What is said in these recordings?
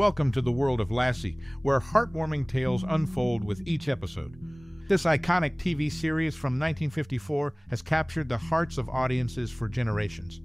Welcome to the world of Lassie, where heartwarming tales unfold with each episode. This iconic TV series from 1954 has captured the hearts of audiences for generations.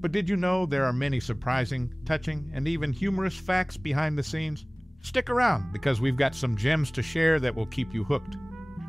But did you know there are many surprising, touching, and even humorous facts behind the scenes? Stick around because we've got some gems to share that will keep you hooked.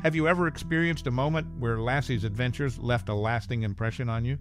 Have you ever experienced a moment where Lassie's adventures left a lasting impression on you?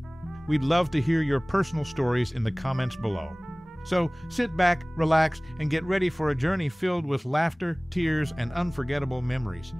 We'd love to hear your personal stories in the comments below. So sit back, relax, and get ready for a journey filled with laughter, tears, and unforgettable memories.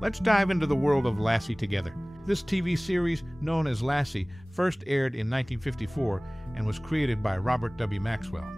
Let's dive into the world of Lassie together. This TV series, known as Lassie, first aired in 1954 and was created by Robert W. Maxwell.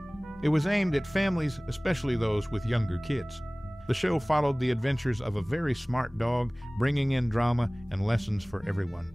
It was aimed at families, especially those with younger kids. The show followed the adventures of a very smart dog, bringing in drama and lessons for everyone.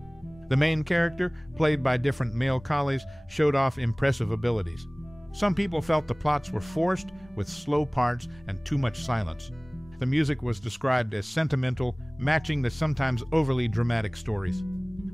The main character, played by different male collies, showed off impressive abilities. Some people felt the plots were forced, with slow parts and too much silence. The music was described as sentimental, matching the sometimes overly dramatic stories.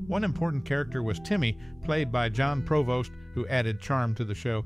One important character was Timmy, played by Jon Provost, who added charm to the show.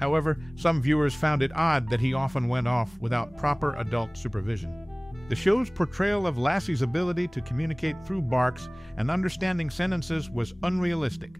However, some viewers found it odd that he often went off without proper adult supervision. The show's portrayal of Lassie's ability to communicate through barks and understanding sentences was unrealistic.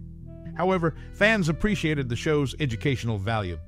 However, fans appreciated the show's educational value.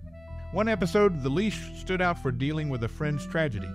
One episode, The Leash stood out for dealing with a friend's tragedy.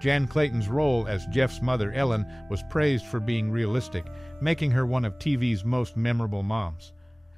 Jan Clayton's role as Jeff's mother, Ellen, was praised for being realistic, making her one of TV's most memorable moms.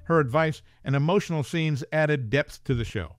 Her advice and emotional scenes added depth to the show.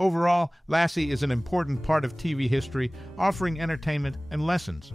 Overall, Lassie is an important part of TV history, offering entertainment and lessons.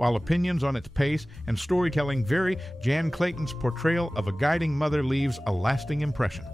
While opinions on its pace and storytelling vary, Jan Clayton's portrayal of a guiding mother leaves a lasting impression.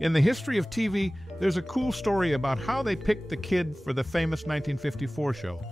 In the history of TV, there's a cool story about how they picked the kid for the famous 1954 show.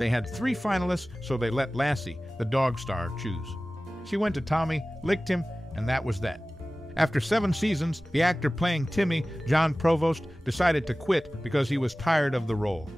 They had three finalists, so they let Lassie, the dog star, choose. She went to Tommy, licked him, and that was that. After seven seasons, the actor playing Timmy, Jon Provost, decided to quit because he was tired of the role.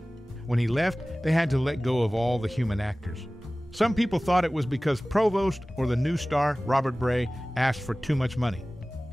When he left, they had to let go of all the human actors. Some people thought it was because Provost or the new star, Robert Bray, asked for too much money.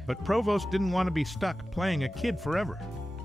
But Provost didn't want to be stuck playing a kid forever.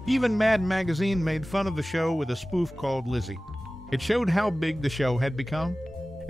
Even Mad Magazine made fun of the show with a spoof called Lizzie. It showed how big the show had become.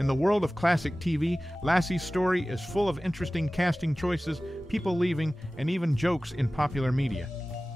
In the world of classic TV, Lassie's story is full of interesting casting choices, people leaving, and even jokes in popular media.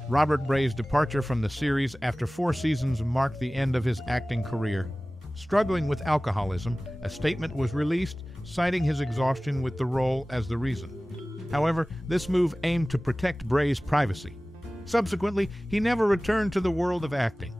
Robert Bray's departure from the series after four seasons marked the end of his acting career. Struggling with alcoholism, a statement was released citing his exhaustion with the role as the reason. However, this move aimed to protect Bray's privacy. Subsequently, he never returned to the world of acting.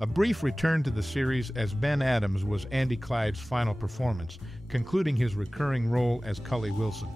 A brief return to the series as Ben Adams was Andy Clyde's final performance, concluding his recurring role as Cully Wilson.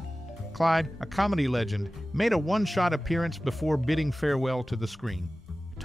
Clyde, a comedy legend, made a one shot appearance before bidding farewell to the screen.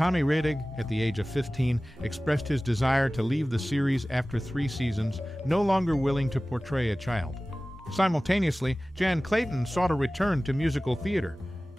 Tommy Rettig, at the age of 15, expressed his desire to leave the series after three seasons, no longer willing to portray a child. Simultaneously, Jan Clayton sought a return to musical theater.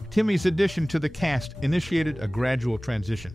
Timmy's addition to the cast initiated a gradual transition.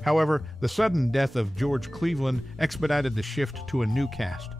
However, the sudden death of George Cleveland expedited the shift to a new cast.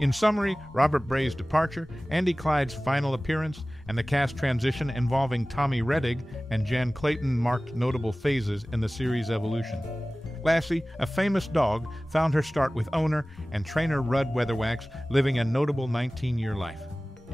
In summary, Robert Bray's departure, Andy Clyde's final appearance, and the cast transition involving Tommy Rettig and Jan Clayton marked notable phases in the series' evolution. Lassie, a famous dog, found her start with owner and trainer Rudd Weatherwax living a notable 19 year life.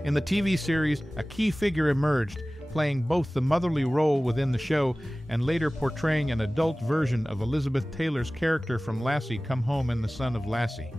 In the TV series, a key figure emerged, playing both the motherly role within the show and later portraying an adult version of Elizabeth Taylor's character from Lassie Come Home and the Son of Lassie.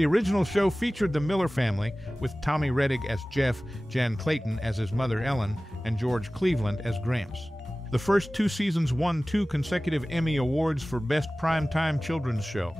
The original show featured the Miller family, with Tommy Rettig as Jeff, Jan Clayton as his mother Ellen, and George Cleveland as Gramps. The first two seasons won two consecutive Emmy Awards for Best Primetime Children's Show.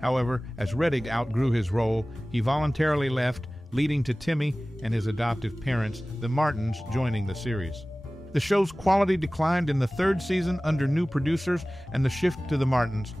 However, as Rettig outgrew his role, he voluntarily left, leading to Timmy and his adoptive parents, the Martins, joining the series. The show's quality declined in the third season under new producers and the shift to the Martins,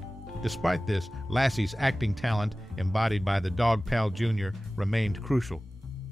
Despite this, Lassie's acting talent, embodied by the dog Pal Jr., remained crucial.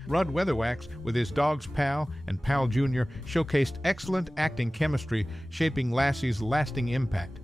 Rudd Weatherwax, with his dog's Pal and Pal Jr., showcased excellent acting chemistry, shaping Lassie's lasting impact.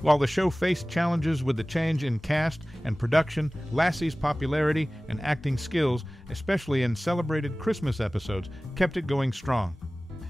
While the show faced challenges with the change in cast and production, Lassie's popularity and acting skills, especially in celebrated Christmas episodes, kept it going strong.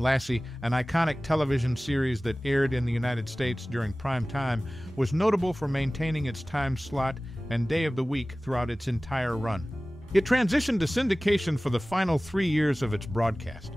Lassie, an iconic television series that aired in the United States during prime time, was notable for maintaining its time slot and day of the week throughout its entire run. It transitioned to syndication for the final three years of its broadcast.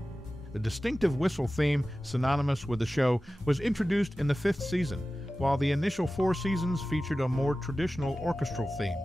The distinctive whistle theme, synonymous with the show, was introduced in the fifth season, while the initial four seasons featured a more traditional orchestral theme.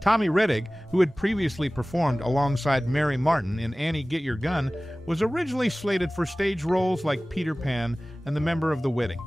Tommy Rettig, who had previously performed alongside Mary Martin in Annie Get Your Gun, was originally slated for stage roles like Peter Pan and the member of the wedding.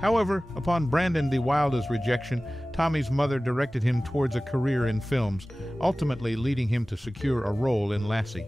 However, upon Brandon de Wilde's rejection, Tommy's mother directed him towards a career in films, ultimately leading him to secure a role in Lassie.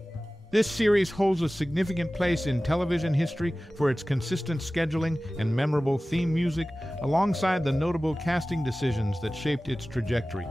This series holds a significant place in television history for its consistent scheduling and memorable theme music, alongside the notable casting decisions that shaped its trajectory.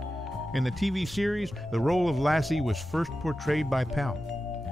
In the TV series, the role of Lassie was first portrayed by Pal.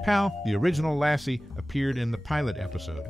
Pal, the original Lassie, appeared in the pilot episode.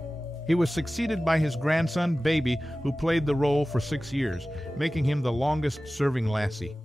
He was succeeded by his grandson, Baby, who played the role for six years, making him the longest serving Lassie.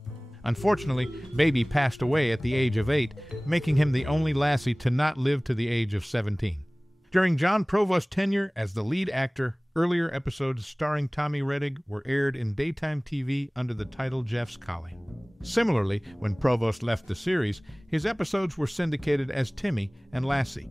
Unfortunately, Baby passed away at the age of eight, making him the only Lassie to not live to the age of 17. During Jon Provost's tenure as the lead actor, earlier episodes starring Tommy Rettig were aired in daytime TV under the title Jeff's Collie. Similarly, when Provost left the series, his episodes were syndicated as Timmy and Lassie.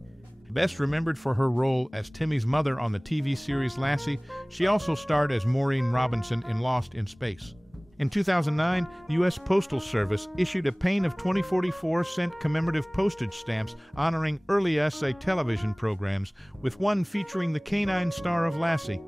Best remembered for her role as Timmy's mother on the TV series Lassie, she also starred as Maureen Robinson in Lost in Space. In 2009, the U.S. Postal Service issued a pane of 2044 cent commemorative postage stamps honoring early essay television programs, with one featuring the canine star of Lassie.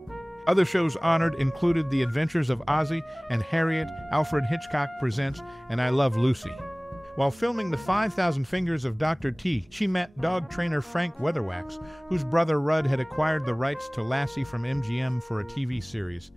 Other shows honored included The Adventures of Ozzie and Harriet, Alfred Hitchcock Presents, and I Love Lucy. While filming The 5,000 Fingers of Dr. T, she met dog trainer Frank Weatherwax, whose brother Rudd had acquired the rights to Lassie from MGM for a TV series.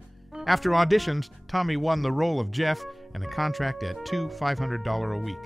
After auditions, Tommy won the role of Jeff and a contract at two $500 a week.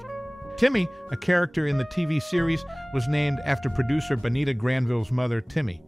Timmy, a character in the TV series, was named after producer Bonita Granville's mother, Timmy.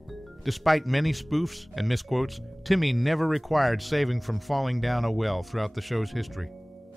Despite many spoofs and misquotes, Timmy never required saving from falling down a well throughout the show's history.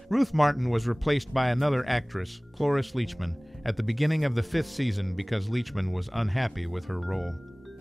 Ruth Martin was replaced by another actress, Cloris Leachman, at the beginning of the fifth season because Leachman was unhappy with her role.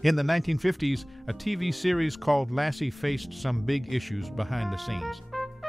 In the 1950s, a TV series called Lassie faced some big issues behind the scenes.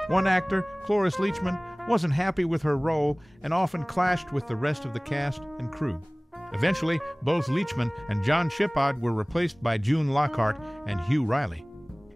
One actor, Cloris Leachman, wasn't happy with her role and often clashed with the rest of the cast and crew. Eventually, both Leachman and Jon Shepodd were replaced by June Lockhart and Hugh Reilly.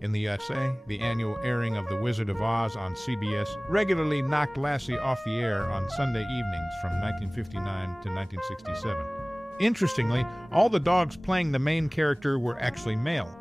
In the USA, the annual airing of The Wizard of Oz on CBS regularly knocked Lassie off the air on Sunday evenings from 1959 to 1967. Interestingly, all the dogs playing the main character were actually male.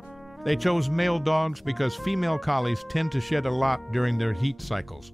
They chose male dogs because female collies tend to shed a lot during their heat cycles.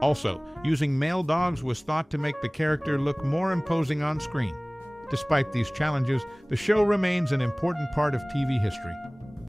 Also, using male dogs was thought to make the character look more imposing on screen. Despite these challenges, the show remains an important part of TV history.